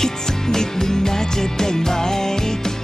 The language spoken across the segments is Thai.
คิดสักนิดหนึ่งนะจะได้ไหม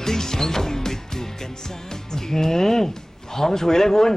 ได้ใช้ชีวิตร่วมกันสักที หืมหอมฉุยเลยคุณ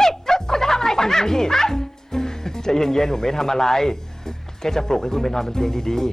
นี่คุณจะทำอะไรฉันอะพี่ ฮะใจเย็นๆ ผมไม่ทำอะไร แค่จะปลุกให้คุณไปนอนบนเตียงดีๆ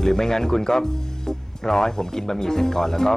หรือไม่งั้นคุณก็รอให้ผมกินบะหมี่เสร็จก่อน แล้วก็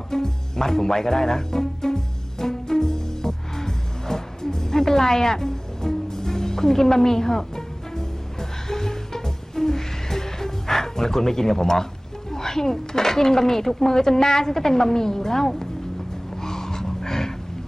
มัดผมไว้ก็ได้นะ ไม่เป็นไรอะคุณกินบะหมี่เถอะ แล้วคุณไม่กินกับผมเหรอโอ้ ยฉันกินบะหมี่ทุกมื้อจนหน้าฉันจะเป็นบะหมี่อยู่แล้ว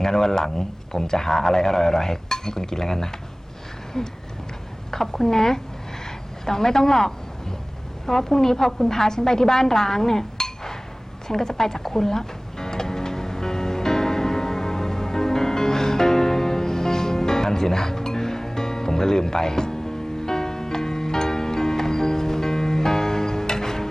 งั้นวันหลังผมจะหาอะไรอร่อยๆให้ให้คุณกินแล้วกันนะ ขอบคุณนะแต่ว่าไม่ต้องหรอก เพราะว่าพรุ่งนี้พอคุณพาฉันไปที่บ้านร้างเนี่ย ฉันก็จะไปจากคุณแล้ว นั่นสินะ ผมก็ลืมไป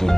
กิน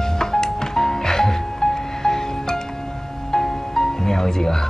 ไม่เอาจริงเหรอ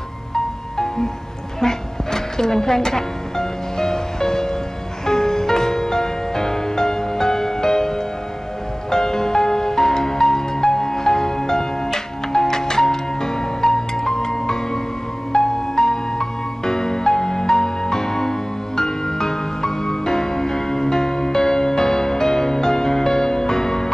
มา กินเป็นเพื่อนก็ได้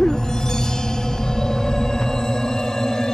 นี่ย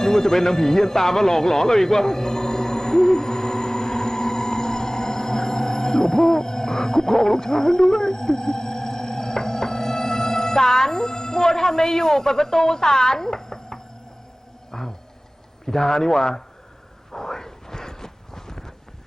นึกว่าจะเป็นนางผีเฮียนตามมาหลอกหลอนเราอีกว่าหลวงพ่อคุ้มครองลูกช้างด้วยสันมัวทำไมอยู่เปิดประตูสันอ้าวพี่ดานี่หว่า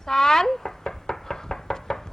สัน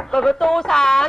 เปิดประตูสัน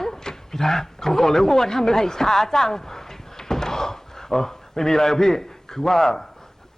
พี่ดาเข้าก่อนเร็วมัวทำอะไรช้าจัง เออไม่มีอะไรหรอกพี่ คือว่า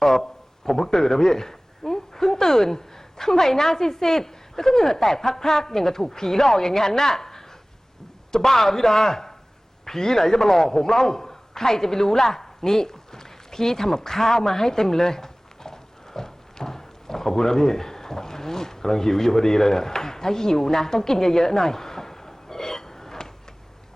เออผมเพิ่งตื่นนะพี่ อืมเพิ่งตื่นทำไมหน้าซีดๆแล้วก็เหงื่อแตกพรักๆอย่างกับถูกผีหลอกอย่างนั้นน่ะ จะบ้าเหรอพี่ดา ผีไหนจะมาหลอกผมเล่า ใครจะไปรู้ล่ะ นี่ พี่ทำกับข้าวมาให้เต็มเลย ขอบคุณนะพี่กำลังหิวอยู่พอดีเลยอะถ้าหิวนะ ต้องกินเยอะๆหน่อย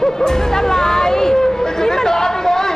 เป็นอะไรนี่มันตามไปเลย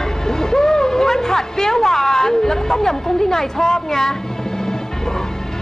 นี่มันผัดเปรี้ยวหวาน แล้วก็ต้มยำกุ้งที่นายชอบไง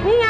นี่ไง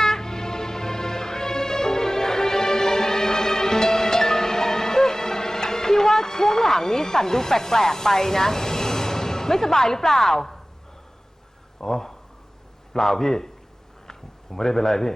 พี่ว่าช่วงหลังนี้สันดูแปลกๆไปนะ ไม่สบายหรือเปล่า อ๋อ เปล่าพี่ ผมไม่ได้เป็นไรพี่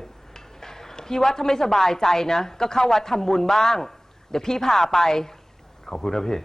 พี่ว่าถ้าไม่สบายใจนะ ก็เข้าวัดทำบุญบ้าง เดี๋ยวพี่พาไป ขอบคุณนะพี่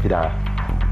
พี่ดา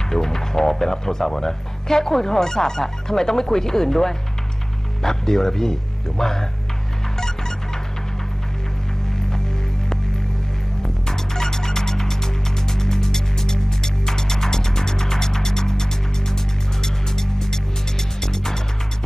เดี๋ยวผมขอไปรับโทรศัพท์ก่อนนะ แค่คุยโทรศัพท์อะทำไมต้องไม่คุยที่อื่นด้วย แป๊บเดียวนะพี่ เดี๋ยวมา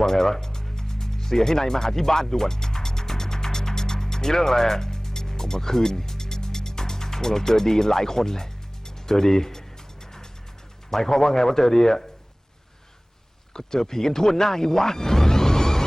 ว่าไงวะ เสียให้นายมาหาที่บ้านด่วน มีเรื่องอะไรอะก็เมื่อคืนนี่พวกเราเจอดีกันหลายคนเลย เจอดี หมายความว่าไงว่าเจอดีอะ ก็เจอผีกันทั่วหน้าอีกวะ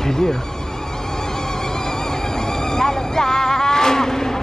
ผีเนี่ยได้แล้วจ้า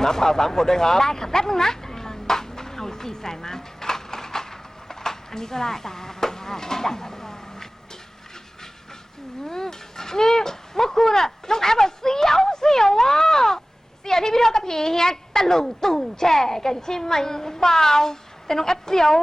น้ำเปล่าสามคนได้ครับ ได้ค่ะแป๊บนึงนะ เอาสีใส่มา อันนี้ก็ได้จ้าจ้าอืม นี่เมื่อคืนอะน้องแอฟอะเสียวเสียวว่ะเสียวที่พี่โทกับผีเฮียตะลุงตุ่งแฉกันใช่ไหมเปล่าแต่น้องแอฟเสียว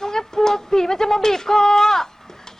น้องแอฟกลัวผีมันจะมาบีบคออะ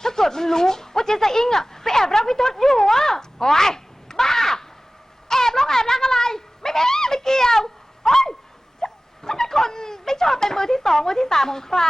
ถ้าเกิดมันรู้ว่าเจสอิงอะไปแอบรักพี่ทศอยู่อะโอ้ยบ้า แอบรักแอบรักอะไร ไม่ได้ไม่เกี่ยวโอ้ยฉันฉันเป็นคนไม่ชอบเป็นมือที่สองมือที่สามของใคร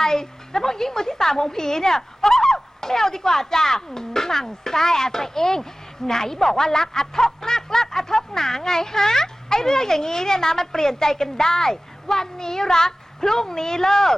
แล้วพอยิ่งมือที่สามของผีเนี่ยโอ้ไม่เอา ดีกว่าจ้ะหมั่งไส้อาเซเอง ไหนบอกว่ารักอัทกนักรักอัทกหนาไงฮะ ไอเรื่องอย่างนี้เนี่ยนะมันเปลี่ยนใจกันได้ วันนี้รัก พรุ่งนี้เลิก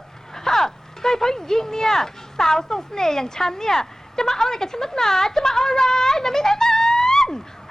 ฮะก็เพราะอย่างยิ่งเนี่ยสาวทรงเสน่ห์อย่างฉันเนี่ย จะมาเอาอะไรกับฉันนักหนา จะมาเอาอะไรมันไม่แน่นอน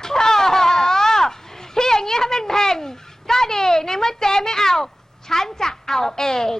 โอ้โหที่อย่างนี้ถ้าเป็นแผ่นก็ดีในเมื่อเจ๊ไม่เอา ฉันจะเอาเอง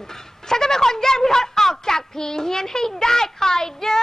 ฉันจะเป็นคนแย่งพี่ทศออกจากผีเฮียนให้ได้คอยดู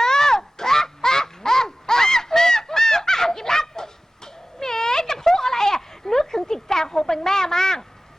กินลักเมจะพูดอะไรอะ นึก ถึงจิตใจคงเป็นแม่มั่ง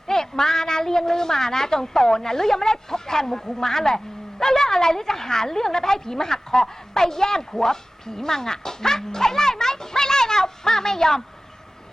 นี่มานะเลี้ยงลือมานะจนโตนะลือยังไม่ได้ทบแทนมุกคูม้าเลย แล้วเรื่องอะไรลือจะหาเรื่องแล้วไปให้ผีมาหักคอ ไปแย่งผัวผีมั่งอะฮะใช่ไล่ไหมไม่ไล่เรามาไม่ยอม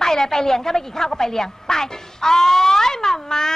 ไปเลยไปเรียนถ้าไม่กินข้าวก็ไปเรียนไปโอ้ยหมาม้า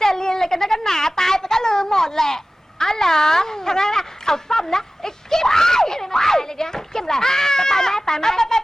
จะเรียนอะไรกันนักกันหนาตายไปก็ลืมหมดแหละอ๋อเหรอทางนั้นนะเอาซ่อมนะไอ้กิ๊บอะไรนะอะไรเนี่ยกิ๊บอะไรจะไปไหมไปไหมไปไป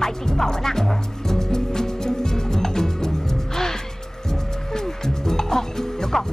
ไปจริงหรือเปล่าวะน่ะอ๋อเดี๋ยวก่อน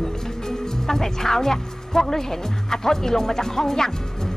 ตั้งแต่เช้าเนี่ย พวกลือเห็นอาทศอีลงมาจากห้องยัง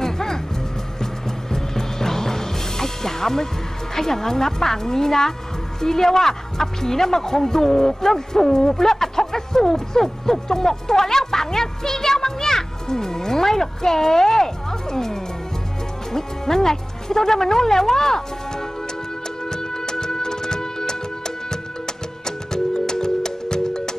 อ๋อไอ้จ๋ามันถ้าอย่างนั้นนะป่างนี้นะ ที่เรียกว่าอาผีน่ะมันคงดูบเรื่องสูบเรื่องอาทศนะสูบสูบสูบจงหมกตัวแล้วป่างเนี่ยที่เรียวมั้งเนี่ยหืมไม่หรอกเจ๊อืมอุ๊ยนั่นไง พี่โตเดินมานู่นแล้วว่า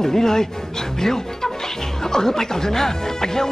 เข้าห้องเดี๋ยวนี้เลย ไปเร็วเออไปต่อเถอะนะไปเร็ว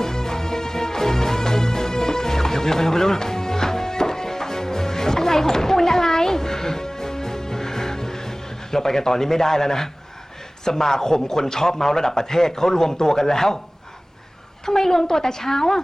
เร็วเร็วเร็วเร็วเร็วอะไรของคุณอะไร เราไปกันตอนนี้ไม่ได้แล้วนะ สมาคมคนชอบเมาส์ระดับประเทศเขารวมตัวกันแล้วทำไมรวมตัวแต่เช้าอะ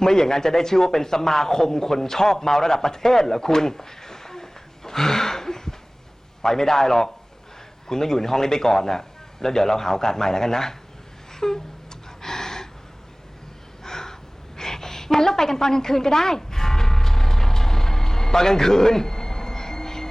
ไม่อย่างนั้นจะได้ชื่อว่าเป็นสมาคมคนชอบเมาระดับประเทศเหรอคุณ ไปไม่ได้หรอก คุณต้องอยู่ในห้องนี้ไปก่อนนะแล้วเดี๋ยวเราหาโอกาสใหม่แล้วกันนะ งั้นเราไปกันตอนกลางคืนก็ได้ ตอนกลางคืน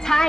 ใช่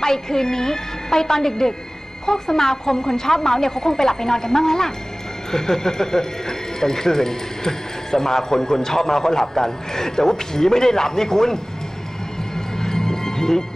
ไปคืนนี้ ไปตอนดึกๆ พวกสมาคมคนชอบเมาส์เนี่ยเขาคงไปหลับไปนอนกันบ้างแล้วล่ะ กลางคืน สมาคมคนชอบเมาเขาหลับกัน แต่ว่าผีไม่ได้หลับนี่คุณ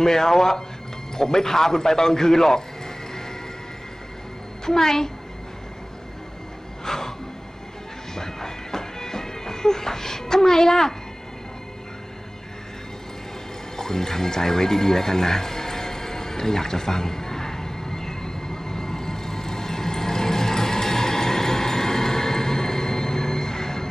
แมวอะผมไม่พาคุณไปตอนกลางคืนหรอก ทำไมทำไมล่ะ คุณทำใจไว้ดีๆแล้วกันนะ ถ้าอยากจะฟัง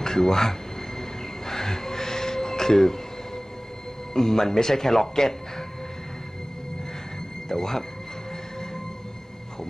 คือว่า คือมันไม่ใช่แค่ล็อกเก็ต แต่ว่า ผม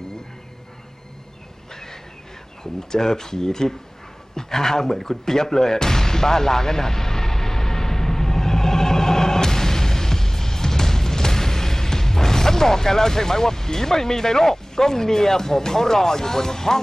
ผมเจอผีที่ หน้าเหมือนคุณเปียบเลยที่บ้านล้างกันนะฉันบอกแกแล้วใช่ไหมว่าผีไม่มีในโลก ก็เมียผมเขารออยู่บนห้อง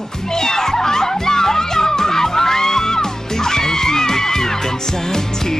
ได้ใช้ชีวิตคู่กันสักที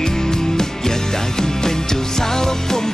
อยากได้คุณเป็นเจ้าสาวแล้วผม